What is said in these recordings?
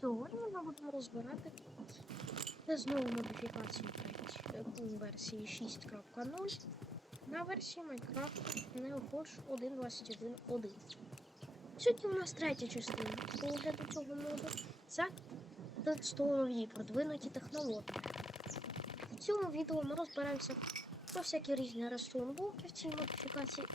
Сьогодні ми будемо розбирати знову модифікацію третій- версії 6.0 на версії Minecraft NeoForge 1.21.1. Сьогодні у нас третя частина огляду цього моду. Це редстоунові продвинуті технології. В цьому відео ми розберемося про всякі різні редстоун-блоки в цій модифікації,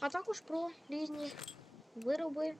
а також про різні вироби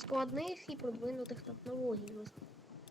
складних і продвинутих технологій,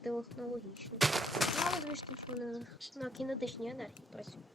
технологічних. Ну, Але, звісно, вони на кінетичній енергії працюють.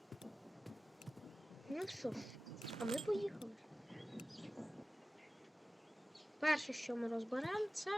Ну що ж, а ми поїхали. Перше, що ми розберемо, це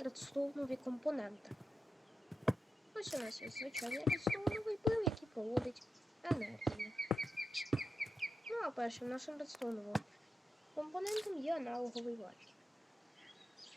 редстоунові компоненти. Ось у нас є звичайний редстоуновий пил, який проводить енергію. Ну а першим нашим редстоуновим компонентом є аналоговий важіль.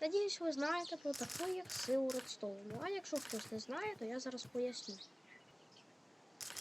Надіюсь, ви знаєте про таку як силу редстоуну. А якщо хтось не знає, то я зараз поясню.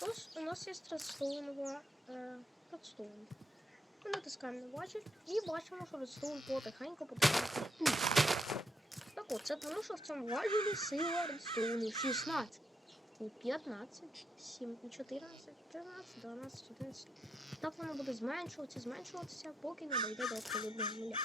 Ось у нас є редстоунова е, редстоун. Ми натискаємо на важіль і бачимо, що редстоун потихеньку потихеньку. Так от, це тому, що в цьому важілі сила редстоуну 16. І 15, 7, 14, 13, 12, 11. Так воно буде зменшуватися, зменшуватися, поки не дійде до абсолютного нуля.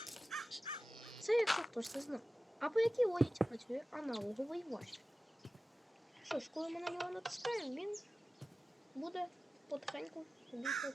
Це якщо хтось не знав. А по якій логіці працює аналоговий важіль? Що ж, коли ми на нього натискаємо, він буде потихеньку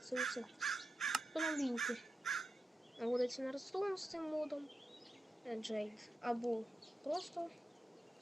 цих. Хто нам ліньки наводиться на redstone з цим модом Джейд, або просто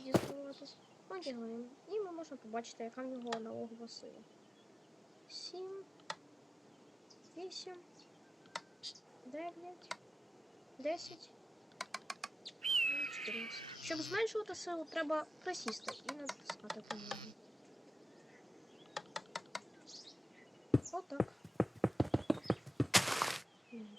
дізнаватись, одягаємо. І ми можемо побачити, яка в нього аналогова сила. 7, 8, 9, 10, 14. Щоб зменшувати силу, треба присісти і натискати по ньому. Отак.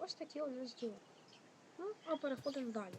Ось такі у нас діла. Ну, а переходимо далі.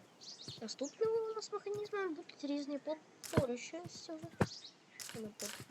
Наступними у нас механізмами будуть різні повторюючі з цього.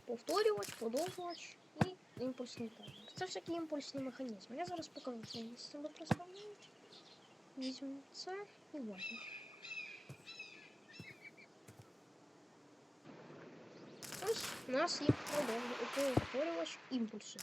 Повторювач, подовжувач і імпульсний таймер. Це всякі імпульсні механізми. Я зараз покажу, що вони з цим розповідають. Візьмемо це і важно. Ось у нас є продовжувач, імпульсу.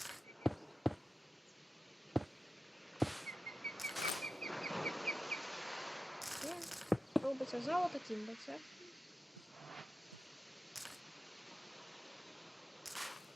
Робиться за таким рецептом.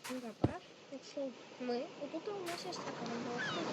Тепер, якщо ми, отут у нас є така штука.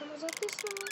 Ми затиснемо,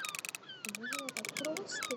так провести.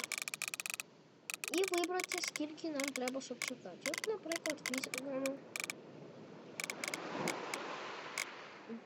І вибрати, скільки нам треба, щоб чекати. От, наприклад, візьмемо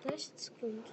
10 секунд.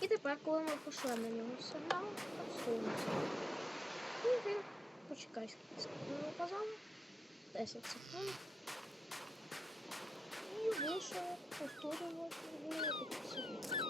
І тепер, коли ми пошлемо на нього сигнал, відсунемося. І він почекай, скільки ми казали. 10 секунд. І вийшов повторювати собі.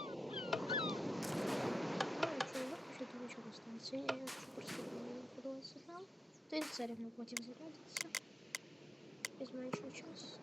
А якщо я виключу, то нічого. Я просто не сигнал, то він все рівно потім зарядиться. І зменшив час.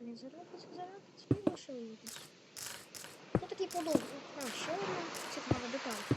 Він зарядиться, зарядиться і лише виїдеться. Ну такий подобний. А, ще одна цікава деталь.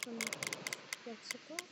Що ми 5 секунд.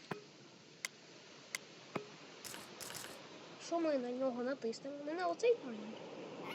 Що ми на нього натиснемо, не на оцей камінь,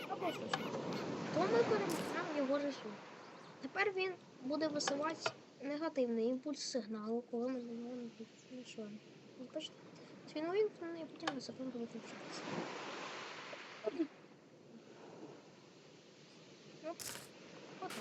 а просто то ми перемикаємо його ресурс. Тепер він буде висилати негативний імпульс сигналу, коли ми нього натиснемо. Бачите? Він увімкнений, а потім на секунду виключається. Ну, отак.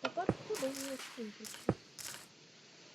Тепер подивимось імпульс.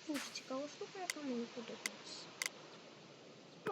Дуже цікава штука, яка мені подобається.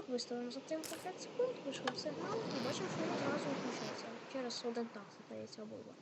Виставимо затримку 5 секунд, вийшов сигнал і бачимо, що він одразу виключається. Через один так здається обидва.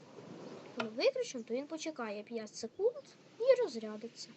Коли виключимо, то він почекає 5 секунд і розрядиться.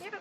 Я е,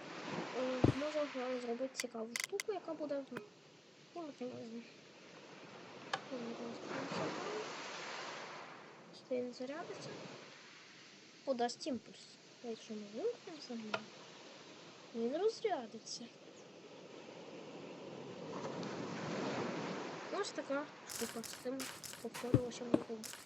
можу зробити цікаву штуку, яка буде в і механізм. Він зарядиться, подасть імпульс. Якщо ми вимкнемо сигнал, він розрядиться. Ось така штука з цим повторювачем виходить.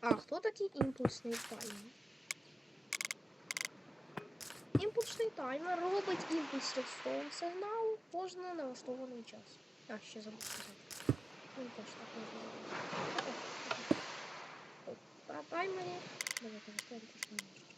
А хто такий імпульсний таймер? Імпульсний таймер робить імпульс редстоун сигналу кожен налаштований час. А, ще забув сказати. Ну, теж так зробити. О, Про таймері. Давайте розглянемо, що не можна.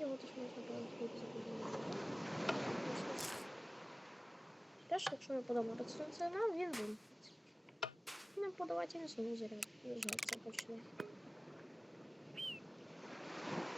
Його теж можна перемкнути за Теж, якщо подамо редстоун сигнал, він вимкнеться. Не подавати він знову заряд. Заряджатися почне.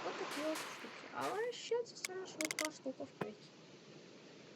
Ось такі ось штуки. Але ще це саме швидка штука в петі.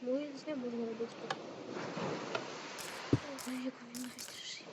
Ми з ним можна робити спокійно. Ой, як він навіть рішив.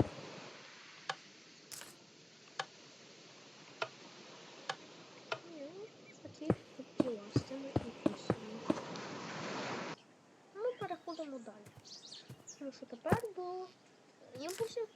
Ні, ну, такі діла з цими імпульсами. Ми переходимо далі. Тому що тепер до імпульсів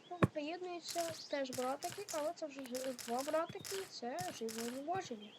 приєднуються теж братики, але це вже два братики, це живлені важелі.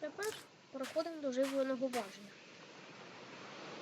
Тепер переходимо до живленого важеля.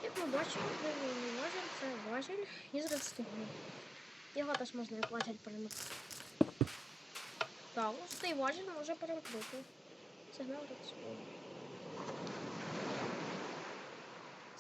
Як ми бачимо, живлений важіль це важіль із редстоуну. Його теж можна як важіль перемикати. Так, ось цей важіль може перемкнути сигнал редстоуну.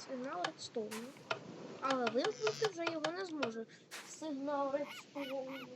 Сигнал редстоуну. Але вимкнути вже його не зможе. Сигнал редстоуну.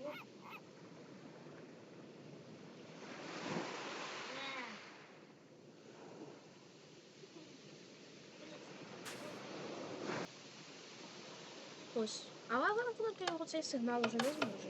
Ось. Але вимкнути його цей сигнал вже не зможе.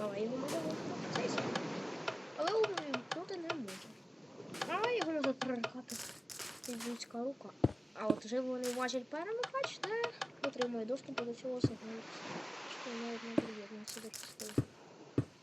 Але його може вимкнути цей сигнал. Але вимкнути не може. А його може переркати людська рука. А от живлений важіль перемикач не отримує доступу до цього сигналу. Що навіть не приєднується до частини.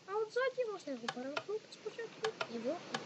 А от ззаді можна його перемкнути спочатку і вимкнути.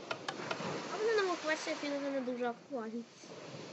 А вони на моїх версіях він не дуже актуальні.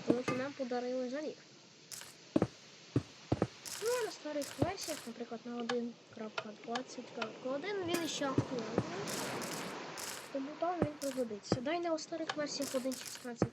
Тому що нам подарили жалів. Ну, а на старих версіях, наприклад, на 1.20.1 він ще актуальний. Тому там він пригодиться. Дай на старих версіях 1.16.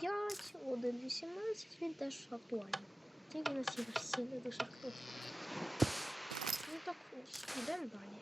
5, 1.18 він теж актуальний. Тільки на цій версії не дуже. Ну так йдемо далі.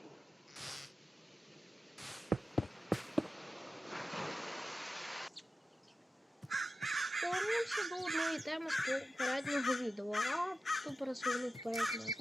Повернемося до одної теми з попереднього відео, а тут пересувну предмети.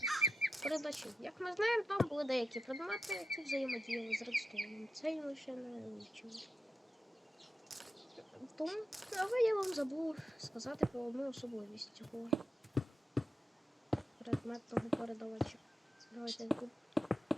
Передачі. Як ми знаємо, там були деякі предмети, які взаємодіяли з редстоуном. Це ми ще не вивчили. Тому, але я вам забув сказати про одну особливість цього предметного передавача. Давайте тут.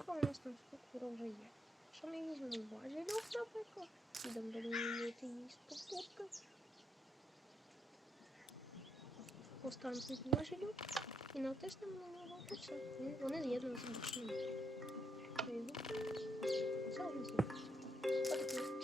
О, у нас там структура вже є. Що ми візьмемо важелюк, наприклад. Підемо до лінії її структурки. Поставимо тут важелюк і натиснемо на нього все. Вони з'єднуються з машиною.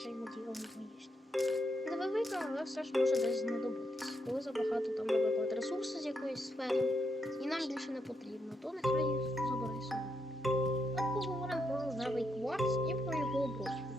Це. Невелика, але все ж може десь знадобитись. Коли забагато там, наприклад, ресурси з якоїсь сфери, і нам більше не потрібно, то нехай забере собі. Так поговоримо про рожевий кварц і про його обробку.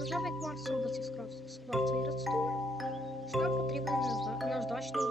Рожевий кварц робиться з кварц- з і редстоуну, що нам потрібен наждачний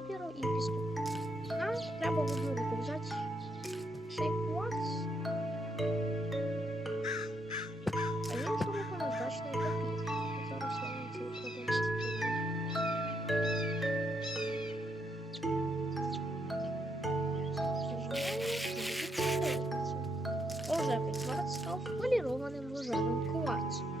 став полірованим рожевим кварцем.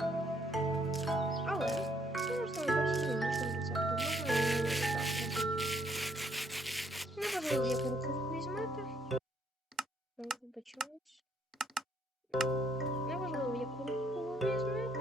Але можна робити іншим рецептом. Можна і не. Неважливо, яку руку візьмете. Неважливо, яку руку ви візьмете,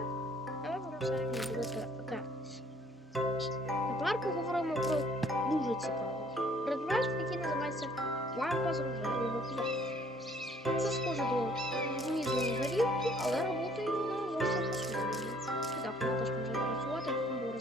але воно все рівно буде тер- Тепер поговоримо про дуже цікавий предмет, який називається лампа з рожевого. Це схоже до але роботи вона зовсім так, вона теж може працювати в комбо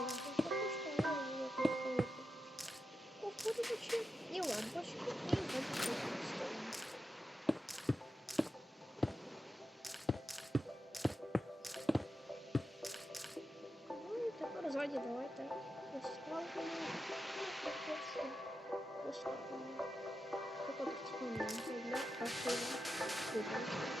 виду. Ну,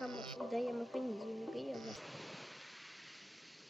виникла деяка м- ідея який я за.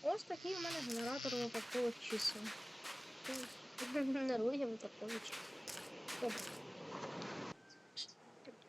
Ось такий у мене генератор випадкових чисел. Генерує випадкові. Добре.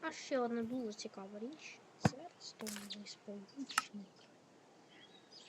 А ще одна дуже цікава річ. Це ростовий сполучник.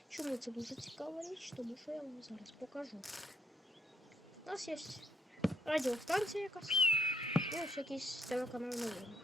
Чому це дуже цікава річ? Тому що я вам зараз покажу. У нас є радіостанція якась. І ось якийсь телеканал новин.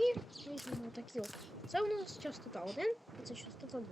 І візьмемо такі от. Це у нас частота 1, а це частота 2.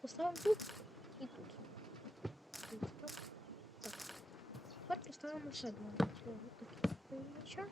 Поставимо тут і тут. Так. Тепер поставимо ще два. Приймача.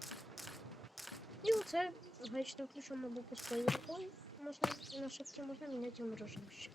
І оце гаечним ключом або пустою рукою. Можна на шифті можна міняти режим ще.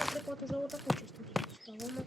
Наприклад, уже отаку частоту поставимо.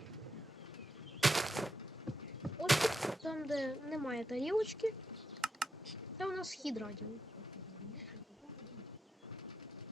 Ось там, де немає тарілочки, це у нас хід радіо.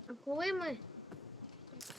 А коли ми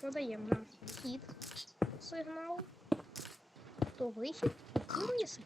подаємо на хід сигнал, то вихід відкинується.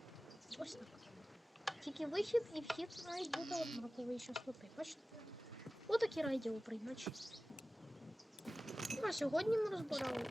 Ось так. Тільки вихід і вхід мають бути однакової частоти. Бачите? Отакі радіоприймачі. А сьогодні ми розбирали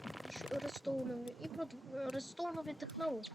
редстоунові і про редстоунові технології.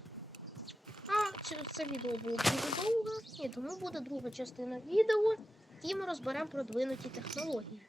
А це відео було дуже довго, і тому буде друга частина відео, і ми розберемо продвинуті технології.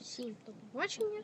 Всім до побачення,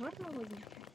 гарного дня!